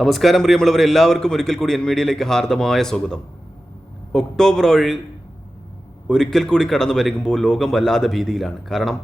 നമസ്കാരം പ്രിയമുള്ളവർ എല്ലാവർക്കും ഒരിക്കൽ കൂടി എൻ മീഡിയയിലേക്ക് ഹാർദമായ സ്വാഗതം. ഒക്ടോബർ ഏഴ് ഒരിക്കൽ കൂടി കടന്നു വരുമ്പോൾ ലോകം വല്ലാതെ ഭീതിയിലാണ്. കാരണം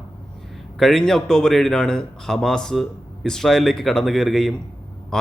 കഴിഞ്ഞ ഒക്ടോബർ ഏഴിനാണ് ഹമാസ് ഇസ്രായേലിലേക്ക് കടന്നു കയറുകയും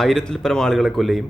ആയിരത്തിൽ പരം ആളുകളെ കൊല്ലുകയും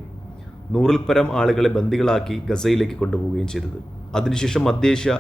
നൂറിൽ പരം ആളുകളെ ബന്ദികളാക്കി ഗസയിലേക്ക് കൊണ്ടുപോവുകയും ചെയ്തത്. അതിനുശേഷം മധ്യേഷ്യ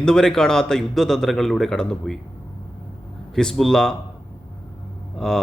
ഇന്നുവരെ കാണാത്ത യുദ്ധതന്ത്രങ്ങളിലൂടെ കടന്നുപോയി. ഹിസ്ബുല്ല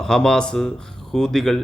ഹമാസ് ഹൂദികൾ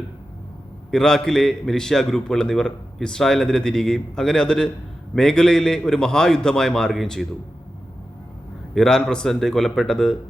ഇറാഖിലെ മിലിഷ്യ ഗ്രൂപ്പുകൾ എന്നിവർ ഇസ്രായേലിനെതിരെ തിരിയുകയും അങ്ങനെ അതൊരു മേഖലയിലെ ഒരു മഹായുദ്ധമായി മാറുകയും ചെയ്തു. ഇറാൻ പ്രസിഡന്റ് കൊല്ലപ്പെട്ടത്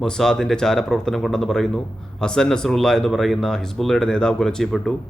മൊസാദിന്റെ ചാരപ്രവർത്തനം കൊണ്ടെന്ന് പറയുന്നു. ഹസൻ നസറുള്ള എന്ന് പറയുന്ന ഹിസ്ബുള്ളയുടെ നേതാവ് കൊല ചെയ്യപ്പെട്ടു.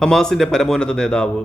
ഹമാസിന്റെ പരമോന്നത നേതാവ്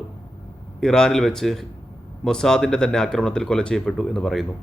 ഇറാനിൽ വെച്ച് മൊസാദിന്റെ തന്നെ ആക്രമണത്തിൽ കൊല ചെയ്യപ്പെട്ടു എന്ന് പറയുന്നു.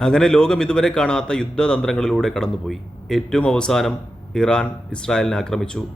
അങ്ങനെ ലോകം ഇതുവരെ കാണാത്ത യുദ്ധതന്ത്രങ്ങളിലൂടെ കടന്നുപോയി. ഏറ്റവും അവസാനം ഇറാൻ ഇസ്രായേലിനെ ആക്രമിച്ചു.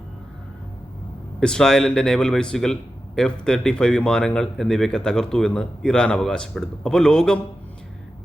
ഇസ്രായേലിന്റെ നേവൽ വൈസുകൾ എഫ് തേർട്ടി ഫൈവ് വിമാനങ്ങൾ എന്നിവയൊക്കെ തകർത്തു എന്ന് ഇറാൻ അവകാശപ്പെടുന്നു. അപ്പോൾ ലോകം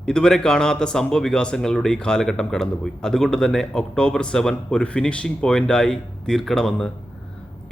ഇതുവരെ കാണാത്ത സംഭവ വികാസങ്ങളുടെ ഈ കാലഘട്ടം കടന്നുപോയി. അതുകൊണ്ട് തന്നെ ഒക്ടോബർ സെവൻ ഒരു ഫിനിഷിംഗ് പോയിന്റായി തീർക്കണമെന്ന്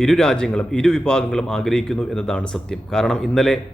ഇരു രാജ്യങ്ങളും ഇരു വിഭാഗങ്ങളും ആഗ്രഹിക്കുന്നു എന്നതാണ് സത്യം. കാരണം ഇന്നലെ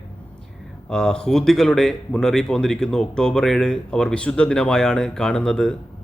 ഹൂദികളുടെ മുന്നറിയിപ്പ് വന്നിരിക്കുന്നു. ഒക്ടോബർ ഏഴ് അവർ വിശുദ്ധ ദിനമായാണ് കാണുന്നത്.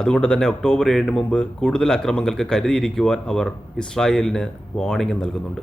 അതുകൊണ്ട് തന്നെ ഒക്ടോബർ ഏഴിന് മുമ്പ് കൂടുതൽ അക്രമങ്ങൾക്ക് കരുതിയിരിക്കുവാൻ അവർ ഇസ്രായേലിന് വാർണിംഗ് നൽകുന്നുണ്ട്.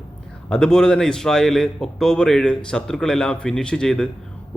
അതുപോലെ തന്നെ ഇസ്രായേൽ ഒക്ടോബർ ഏഴ് ശത്രുക്കളെല്ലാം ഫിനിഷ് ചെയ്ത്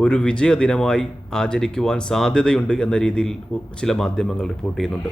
ഒരു വിജയ ദിനമായി ആചരിക്കുവാൻ സാധ്യതയുണ്ട് എന്ന രീതിയിൽ ചില മാധ്യമങ്ങൾ റിപ്പോർട്ട് ചെയ്യുന്നുണ്ട്.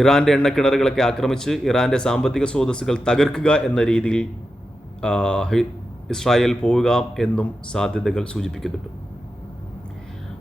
ഇറാന്റെ എണ്ണക്കിണറുകളൊക്കെ ആക്രമിച്ച് ഇറാന്റെ സാമ്പത്തിക സ്രോതസ്സുകൾ തകർക്കുക എന്ന രീതിയിൽ ഇസ്രായേൽ പോവുക എന്നും സാധ്യതകൾ സൂചിപ്പിക്കുന്നുണ്ട്.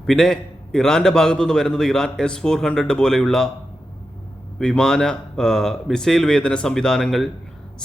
പിന്നെ ഇറാന്റെ ഭാഗത്തുനിന്ന് വരുന്നത് ഇറാൻ എസ് ഫോർ ഹൺഡ്രഡ് പോലെയുള്ള വിമാന മിസൈൽ വേദന സംവിധാനങ്ങൾ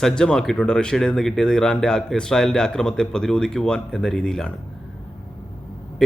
സജ്ജമാക്കിയിട്ടുണ്ട്. റഷ്യയുടെ നിന്ന് കിട്ടിയത് ഇറാന്റെ ഇസ്രായേലിന്റെ ആക്രമത്തെ പ്രതിരോധിക്കുവാൻ എന്ന രീതിയിലാണ്.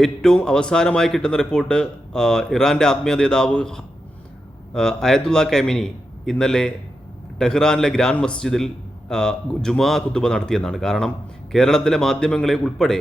ഏറ്റവും അവസാനമായി കിട്ടുന്ന റിപ്പോർട്ട് ഇറാന്റെ ആത്മീയ നേതാവ് അയതുല്ല കൈമിനി ഇന്നലെ ടെഹ്റാനിലെ ഗ്രാൻഡ് മസ്ജിദിൽ ജുമാ കുത്തുബ നടത്തിയെന്നാണ്. കാരണം കേരളത്തിലെ മാധ്യമങ്ങളെ ഉൾപ്പെടെ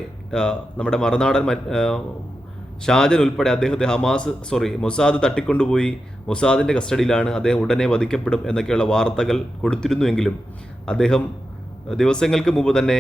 നമ്മുടെ മറുനാടൻ ഷാജൻ ഉൾപ്പെടെ അദ്ദേഹത്തെ ഹമാസ് സോറി മൊസാദ് തട്ടിക്കൊണ്ടുപോയി. മൊസാദിന്റെ കസ്റ്റഡിയിലാണ് അദ്ദേഹം ഉടനെ വധിക്കപ്പെടും എന്നൊക്കെയുള്ള വാർത്തകൾ കൊടുത്തിരുന്നുവെങ്കിലും അദ്ദേഹം ദിവസങ്ങൾക്ക് മുമ്പ് തന്നെ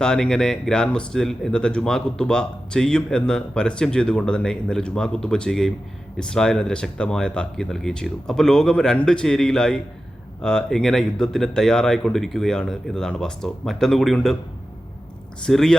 താനിങ്ങനെ ഗ്രാൻഡ് മസ്ജിദിൽ ഇന്നത്തെ ജുമാ കുത്തുബ ചെയ്യും എന്ന് പരസ്യം ചെയ്തുകൊണ്ട് തന്നെ ഇന്നലെ ജുമാ കുത്തുബ ചെയ്യുകയും ഇസ്രായേലിനെതിരെ ശക്തമായ താക്കി നൽകുകയും ചെയ്തു. അപ്പോൾ ലോകം രണ്ട് ചേരിയിലായി ഇങ്ങനെ യുദ്ധത്തിന് തയ്യാറായിക്കൊണ്ടിരിക്കുകയാണ് എന്നതാണ് വാസ്തവം. മറ്റൊന്നുകൂടിയുണ്ട് സിറിയ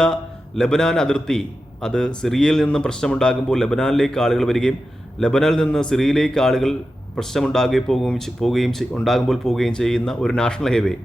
ലബനാൻ അതിർത്തി അത് സിറിയയിൽ നിന്ന് പ്രശ്നമുണ്ടാകുമ്പോൾ ലബനാനിലേക്ക് ആളുകൾ വരികയും ലബനാനിൽ നിന്ന് സിറിയയിലേക്ക് ആളുകൾ പ്രശ്നമുണ്ടാകുകയും പോകുകയും പോവുകയും ഉണ്ടാകുമ്പോൾ പോവുകയും ചെയ്യുന്ന ഒരു നാഷണൽ ഹൈവേ.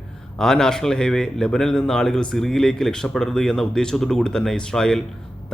ആ നാഷണൽ ഹൈവേ ലബനനിൽ നിന്ന് ആളുകൾ സിറിയയിലേക്ക് രക്ഷപ്പെടരുത് എന്ന ഉദ്ദേശത്തോടു കൂടി തന്നെ ഇസ്രായേൽ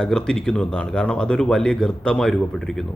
തകർത്തിരിക്കുന്നു എന്നാണ്. കാരണം അതൊരു വലിയ ഗർത്തമായി രൂപപ്പെട്ടിരിക്കുന്നു.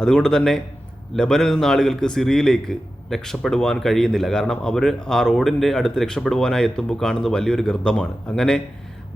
അതുകൊണ്ട് തന്നെ ലബനിൽ നിന്ന് ആളുകൾക്ക് സിറിയയിലേക്ക് രക്ഷപ്പെടുവാൻ കഴിയുന്നില്ല. കാരണം അവർ ആ റോഡിന്റെ അടുത്ത് രക്ഷപ്പെടുവാനായി എത്തുമ്പോൾ കാണുന്ന വലിയൊരു ഗർത്തമാണ്. അങ്ങനെ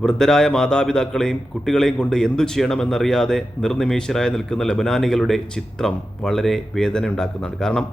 വൃദ്ധരായ മാതാപിതാക്കളെയും കുട്ടികളെയും കൊണ്ട് എന്തു ചെയ്യണമെന്നറിയാതെ നിർനിമേഷരായി നിൽക്കുന്ന ലബനാനികളുടെ ചിത്രം വളരെ വേദന ഉണ്ടാക്കുന്നതാണ് കാരണം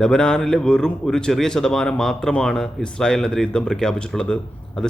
ലബനാനിലെ വെറും ഒരു ചെറിയ ശതമാനം മാത്രമാണ് ഇസ്രായേലിനെതിരെ യുദ്ധം പ്രഖ്യാപിച്ചിട്ടുള്ളത്. അത്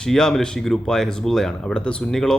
ഷിയാ മിലിഷി ഗ്രൂപ്പായ ഹിസ്ബുള്ളയാണ്. അവിടുത്തെ സുന്നികളോ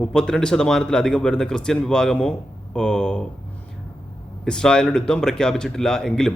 മുപ്പത്തിരണ്ട് ശതമാനത്തിലധികം വരുന്ന ക്രിസ്ത്യൻ വിഭാഗമോ ഇസ്രായേലിനോട് യുദ്ധം പ്രഖ്യാപിച്ചിട്ടില്ല എങ്കിലും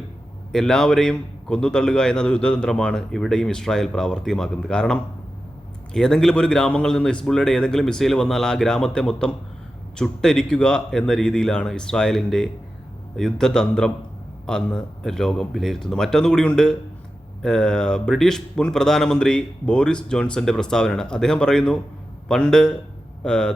എല്ലാവരെയും കൊന്നു തള്ളുക എന്നത് യുദ്ധതന്ത്രമാണ് ഇവിടെയും ഇസ്രായേൽ പ്രാവർത്തികമാക്കുന്നത്. കാരണം ഏതെങ്കിലും ഒരു ഗ്രാമങ്ങളിൽ നിന്ന് ഹിസ്ബുള്ളയുടെ ഏതെങ്കിലും മിസൈൽ വന്നാൽ ആ ഗ്രാമത്തെ മൊത്തം ചുട്ടരിക്കുക എന്ന രീതിയിലാണ് ഇസ്രായേലിന്റെ യുദ്ധതന്ത്രം അന്ന് ലോകം വിലയിരുത്തുന്നത്. മറ്റൊന്നുകൂടിയുണ്ട് ബ്രിട്ടീഷ് മുൻ പ്രധാനമന്ത്രി ബോറിസ് ജോൺസന്റെ പ്രസ്താവനയാണ്. അദ്ദേഹം പറയുന്നു പണ്ട്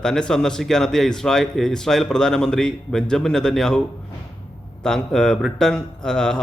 തന്നെ സന്ദർശിക്കാനെത്തിയ ഇസ്രായേൽ ഇസ്രായേൽ പ്രധാനമന്ത്രി ബെഞ്ചമിൻ നെതന്യാഹു ബ്രിട്ടൻ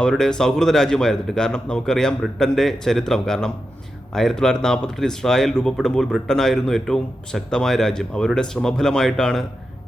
അവരുടെ സൗഹൃദ രാജ്യമായിരുന്നിട്ട്. കാരണം നമുക്കറിയാം ബ്രിട്ടന്റെ ചരിത്രം. കാരണം ആയിരത്തി തൊള്ളായിരത്തി നാൽപ്പത്തെട്ടിൽ ഇസ്രായേൽ രൂപപ്പെടുമ്പോൾ ബ്രിട്ടൻ ആയിരുന്നു ഏറ്റവും ശക്തമായ രാജ്യം. അവരുടെ ശ്രമഫലമായിട്ടാണ്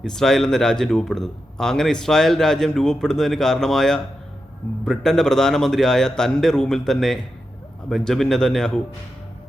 ഇസ്രായേൽ എന്ന രാജ്യം രൂപപ്പെടുന്നത്. അങ്ങനെ ഇസ്രായേൽ രാജ്യം രൂപപ്പെടുന്നതിന് കാരണമായ ബ്രിട്ടന്റെ പ്രധാനമന്ത്രിയായ തന്റെ റൂമിൽ തന്നെ ബെഞ്ചമിൻ നെതന്യാഹു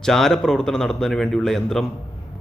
ചാരപ്രവർത്തനം നടത്തുന്നതിന് വേണ്ടിയുള്ള യന്ത്രം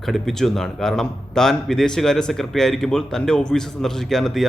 ഘടിപ്പിച്ചു എന്നാണ്. കാരണം താൻ വിദേശകാര്യ സെക്രട്ടറി ആയിരിക്കുമ്പോൾ തന്റെ ഓഫീസ് സന്ദർശിക്കാനെത്തിയ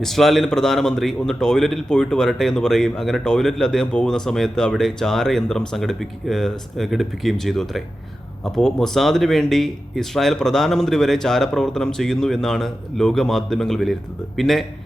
ഇസ്രായേലിന് പ്രധാനമന്ത്രി ഒന്ന് ടോയ്ലറ്റിൽ പോയിട്ട് വരട്ടെ എന്ന് പറയും. അങ്ങനെ ടോയ്ലറ്റിൽ അദ്ദേഹം പോകുന്ന സമയത്ത് അവിടെ ചാരയന്ത്രം സംഘടിപ്പിക്കുക ഘടിപ്പിക്കുകയും ചെയ്തു അത്രേ. അപ്പോൾ മൊസാദിന് വേണ്ടി ഇസ്രായേൽ പ്രധാനമന്ത്രി വരെ ചാരപ്രവർത്തനം ചെയ്യുന്നു എന്നാണ് ലോകമാധ്യമങ്ങൾ വിലയിരുത്തുന്നത്. പിന്നെ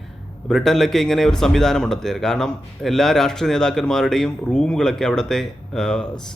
ബ്രിട്ടനിലൊക്കെ ഇങ്ങനെ ഒരു സംവിധാനം ഉണ്ടെത്തിയത് കാരണം എല്ലാ രാഷ്ട്രീയ നേതാക്കന്മാരുടെയും റൂമുകളൊക്കെ അവിടുത്തെ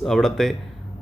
അവിടുത്തെ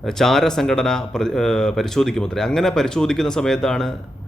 ചാര സംഘടന പ്ര- പരിശോധിക്കുമത്രേ അങ്ങനെ പരിശോധിക്കുന്ന സമയത്താണ്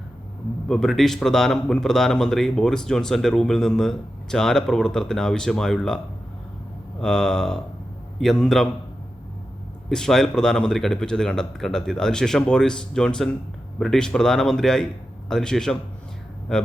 ബ്രിട്ടീഷ് പ്രധാന മുൻ പ്രധാനമന്ത്രി ബോറിസ് ജോൺസന്റെ റൂമിൽ നിന്ന് ചാരപ്രവർത്തനത്തിന് ആവശ്യമായുള്ള യന്ത്രം ഇസ്രായേൽ പ്രധാനമന്ത്രി ഘടിപ്പിച്ചത് കണ്ട കണ്ടെത്തിയത്. അതിനുശേഷം ബോറിസ് ജോൺസൺ ബ്രിട്ടീഷ് പ്രധാനമന്ത്രിയായി. അതിനുശേഷം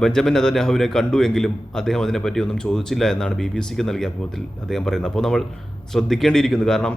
ബെഞ്ചമിൻ നെതന്യാഹുവിനെ കണ്ടു എങ്കിലും അദ്ദേഹം അതിനെപ്പറ്റി ഒന്നും ചോദിച്ചില്ല എന്നാണ് ബി ബി സിക്ക് നൽകിയ അഭിമുഖത്തിൽ അദ്ദേഹം പറയുന്നത്. അപ്പോൾ നമ്മൾ ശ്രദ്ധിക്കേണ്ടിയിരിക്കുന്നു. കാരണം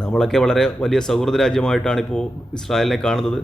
നമ്മളൊക്കെ വളരെ വലിയ സൗഹൃദ രാജ്യമായിട്ടാണ് ഇപ്പോൾ ഇസ്രായേലിനെ കാണുന്നത്.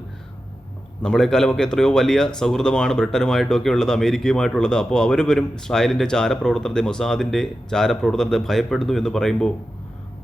നമ്മളെക്കാളുമൊക്കെ എത്രയോ വലിയ സൗഹൃദമാണ് ബ്രിട്ടനുമായിട്ടൊക്കെ ഉള്ളത് അമേരിക്കയുമായിട്ടുള്ളത്. അപ്പോൾ അവർ വരും ഇസ്രായേലിന്റെ ചാരപ്രവർത്തനത്തെ മൊസാദിന്റെ ചാരപ്രവർത്തനത്തെ ഭയപ്പെടുന്നു എന്ന് പറയുമ്പോൾ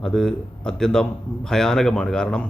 അത് അത്യന്തം ഭയാനകമാണ്. കാരണം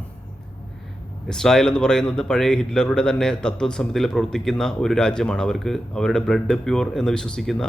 ഇസ്രായേൽ എന്ന് പറയുന്നത് പഴയ ഹിറ്റ്ലറുടെ തന്നെ തത്വസമിതിയിൽ പ്രവർത്തിക്കുന്ന ഒരു രാജ്യമാണ്. അവർക്ക് അവരുടെ ബ്ലഡ് പ്യൂർ എന്ന് വിശ്വസിക്കുന്ന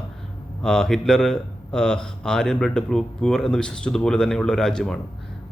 ഹിറ്റ്ലർ ആര്യൻ ബ്ലഡ് പ്യൂർ എന്ന് വിശ്വസിച്ചതുപോലെ തന്നെയുള്ള രാജ്യമാണ്.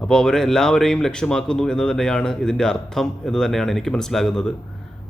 അപ്പോൾ അവരെ എല്ലാവരെയും ലക്ഷ്യമാക്കുന്നു എന്ന് തന്നെയാണ് ഇതിന്റെ അർത്ഥം എന്ന് തന്നെയാണ് എനിക്ക് മനസ്സിലാകുന്നത്.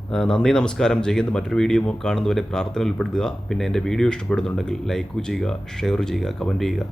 നന്ദി നമസ്കാരം. ജയ്ഹിന്ദ് മറ്റൊരു വീഡിയോ കാണുന്നവരെ പ്രാർത്ഥന ഉൾപ്പെടുത്തുക. പിന്നെ എന്റെ വീഡിയോ ഇഷ്ടപ്പെടുന്നുണ്ടെങ്കിൽ ലൈക്ക് ചെയ്യുക ഷെയർ ചെയ്യുക കമന്റ് ചെയ്യുക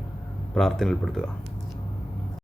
പ്രാർത്ഥന ഉൾപ്പെടുത്തുക.